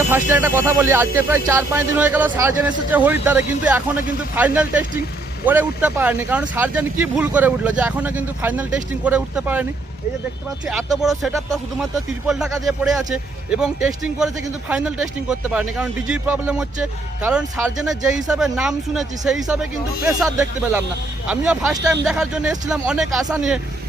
তোমাদেরকে ফার্স্টে একটা কথা বলি, আজকে প্রায় চার পাঁচ দিন হয়ে গেল সার্জেন এসেছে হরিদ্বারে, কিন্তু এখনও কিন্তু ফাইনাল টেস্টিং করে উঠতে পারেনি। কারণ সার্জেন কি ভুল করে উঠল যে এখনও কিন্তু ফাইনাল টেস্টিং করে উঠতে পারেনি। এই যে দেখতে পাচ্ছি, এত বড় সেট আপটা শুধুমাত্র ত্রিপল ঢাকা দিয়ে পড়ে আছে এবং টেস্টিং করেছে কিন্তু ফাইনাল টেস্টিং করতে পারেনি। কারণ ডিজির প্রবলেম হচ্ছে, কারণ সার্জেনের যে হিসাবে নাম শুনেছি, সেই হিসাবে কিন্তু প্রেশার দেখতে পেলাম না। আমিও ফার্স্ট টাইম দেখার জন্য এসেছিলাম অনেক আশা নিয়ে,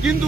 কিন্তু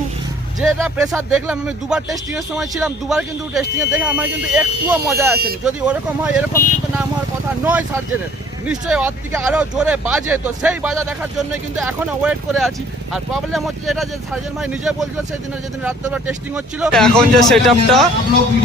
যেটা প্রেশার দেখলাম আমি দুবার টেস্টিংয়ের সময় ছিলাম দুবার কিন্তু টেস্টিংয়ে দেখে আমার কিন্তু একটুও মজা আসেনি। যদি ওরকম হয় এরকম কিন্তু নাম হওয়ার কথা নয় সার্জেনের নিশ্চয়ই ওর থেকে আরও জোরে বাজে। তো সেই বাজা দেখার জন্য কিন্তু এখনও ওয়েট করে আছি। আর প্রবলেম হচ্ছে এটা যে সার্জেন ভাই নিজে বলছিল সেদিন যেদিন রাত্রেবেলা টেস্টিং হচ্ছিল। এখন যে সেট আপটা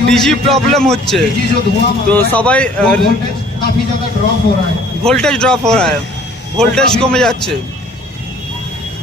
ডিজি প্রবলেম হচ্ছে। তো সবাই ভোল্টেজ ড্রপ হো রা ভোল্টেজ কমে যাচ্ছে।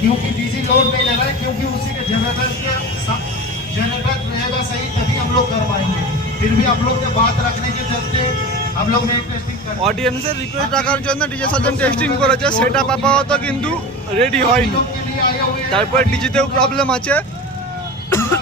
क्योंकि डीजी लोड नहीं ले रहा है क्योंकि उसी के जनरेटर के साथ- जनरेटर रहेगा सही तभी हम लोग कर पाएंगे फिर भी आप लोग के बात रखने के चलते हम लोग ने टेस्टिंग कर অডিয়েন্সের রিকোয়েস্ট রাখার জন্য ডিজে সার্জন টেস্টিং করেছে সেটা আপাতত কিন্তু রেডি হয়নি लोग के लिए आए हुए हैं। তারপরে ডিজিতেও প্রবলেম আছে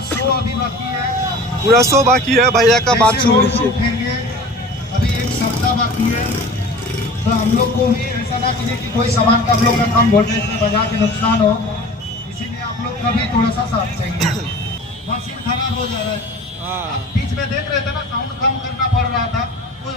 शो अभी बाकी है पूरा शो बाकी है भैया का बात कैसे सुन लोड लीजिए उठेंगे अभी एक सप्ताह बाकी है तो हम लोग को भी ऐसा ना कीजिए कि कोई सामान का हम लोग का कम वोल्टेज में बजा के नुकसान हो। इसीलिए आप लोग का भी थोड़ा सा साथ चाहिए। मशीन खराब हो जा रहा है। हाँ। बीच में देख रहे थे ना साउंड कम करना पड़ रहा था। वो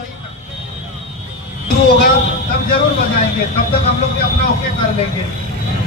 शुरू होगा तब ज़रूर बजाएँगे। तब तक हम लोग भी अपना ओके कर लेंगे।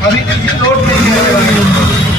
अभी किसी लोड नहीं है।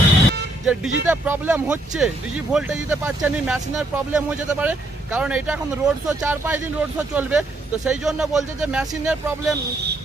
যে ডিজিতে প্রবলেম হচ্ছে, ডিজি ভোল্টেজ দিতে পারছে না মেশিনের প্রবলেম হয়ে যেতে পারে। কারণ এটা এখন রোড শো চার পাঁচ দিন রোড শো চলবে। তো সেই জন্য বলছে যে মেশিনের প্রবলেম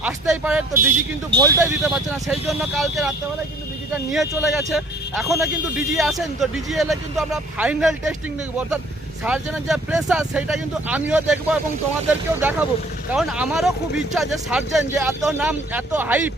আসতেই পারে, তো ডিজি কিন্তু ভোল্টেজ দিতে পারছে না। সেই জন্য কালকে রাত্রেবেলায় কিন্তু ডিজিটা নিয়ে চলে গেছে। এখনও কিন্তু ডিজি আসেন, তো ডিজি এলে কিন্তু আমরা ফাইনাল টেস্টিং দেখব। অর্থাৎ সার্জেনের যে প্রেশার সেটা কিন্তু আমিও দেখব এবং তোমাদেরকেও দেখাবো। কারণ আমারও খুব ইচ্ছা যে সার্জেন যে এত নাম, এত হাইপ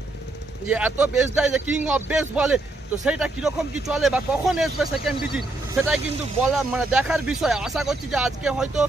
যে এত বেস্ট দেয় যে কিং অফ বেস বলে তো সেইটা কীরকম কি চলে বা কখন আসবে সেকেন্ড ডিজি সেটাই কিন্তু বলা মানে দেখার বিষয়। আশা করছি যে আজকে হয়তো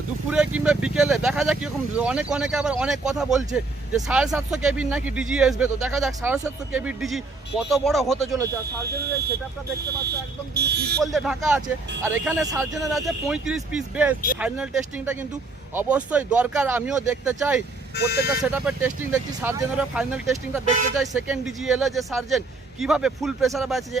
দুপুরে কিংবা বিকেলে দেখা যাক কীরকম। অনেক অনেকে আবার অনেক কথা বলছে যে সাড়ে সাতশো কেবির নাকি ডিজি আসবে। তো দেখা যাক সাড়ে সাতশো কেবির ডিজি কত বড় হতে চলেছে। আর সার্জেনের সেট আপটা দেখতে পাচ্ছ একদম কিন্তু ট্রিপল দিয়ে ঢাকা আছে। আর এখানে সার্জেনের আছে পঁয়ত্রিশ পিস বেস ফাইনাল টেস্টিংটা কিন্তু অবশ্যই দরকার। আমিও দেখতে চাই প্রত্যেকটা সেট আপের টেস্টিং দেখছি সার্জেনেরও ফাইনাল টেস্টিংটা দেখতে চাই সেকেন্ড ডিজি এলো যে সার্জেন কীভাবে ফুল প্রেসারে বাজছে যে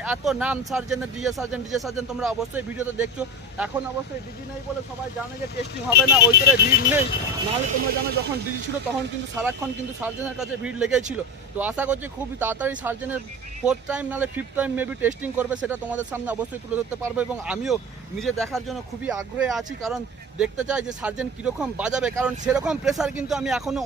এত নাম সার্জেনের ডিজে সার্জেন ডিজে সার্জেন তোমরা অবশ্যই ভিডিওতে দেখছ। এখন অবশ্যই ডিজি নেই বলে সবাই জানে যে টেস্টিং হবে না, ওই করে ভিড় নেই। নাহলে তোমরা জানো যখন ডিজি ছিল, তখন কিন্তু সারাক্ষণ কিন্তু সার্জেনের কাছে ভিড় লেগেই ছিল। তো আশা করছি খুব তাড়াতাড়ি সার্জেনের ফোর্থ টাইম নাহলে ফিফথ টাইম মেবি টেস্টিং করবে, সেটা তোমাদের সামনে অবশ্যই তুলে ধরতে পারব এবং আমিও নিজে দেখার জন্য খুবই আগ্রহে আছি, কারণ দেখতে চাই যে সার্জেন কীরকম বাজাবে, কারণ সেরকম প্রেসার কিন্তু আমি এখনও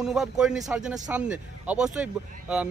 অনুভব করিনি সার্জনের সামনে। অবশ্যই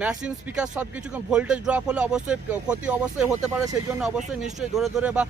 মেশিন স্পিকার সব কিছু ভোল্টেজ ড্রপ হলে অবশ্যই ক্ষতি অবশ্যই হতে পারে, সেই জন্য অবশ্যই নিশ্চয়ই ধরে ধরে বা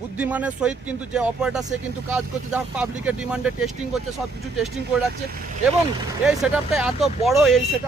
বুদ্ধিমানের সহিত কিন্তু যে অপারেটার সে কিন্তু কাজ করছে। যা পাবলিকের ডিমান্ডে টেস্টিং করছে সব কিছু টেস্টিং করে রাখছে। এবং এই সেট এত বড়, এই সেট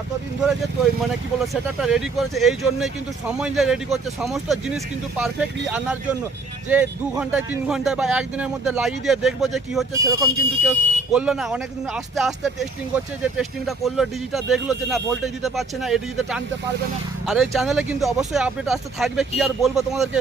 এতদিন ধরে যে মানে কি বলব সেট রেডি করেছে, এই জন্যই কিন্তু সময় যে রেডি করছে। সমস্ত জিনিস কিন্তু পারফেক্টলি আনার জন্য যে দু ঘন্টায়, তিন ঘন্টায় বা একদিনের মধ্যে লাগিয়ে দিয়ে দেখব যে কি হচ্ছে, সেরকম কিন্তু কেউ করল না। অনেক দিন আস্তে আস্তে টেস্টিং করছে, যে টেস্টিংটা করল ডিজিটা দেখল যে না ভোল্টেজ দিতে পারছে না এই ডিজিতে টানতে পারবে না। আর এই চ্যানেলে কিন্তু অবশ্যই আপডেট আসতে থাকবে। কি আর বলব তোমাদেরকে?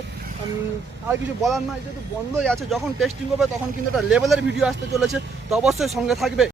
আর কিছু বলার নয় যেহেতু বন্ধই আছে, যখন টেস্টিং হবে তখন কিন্তু একটা লেভেলের ভিডিও আসতে চলেছে, তো অবশ্যই সঙ্গে থাকবে।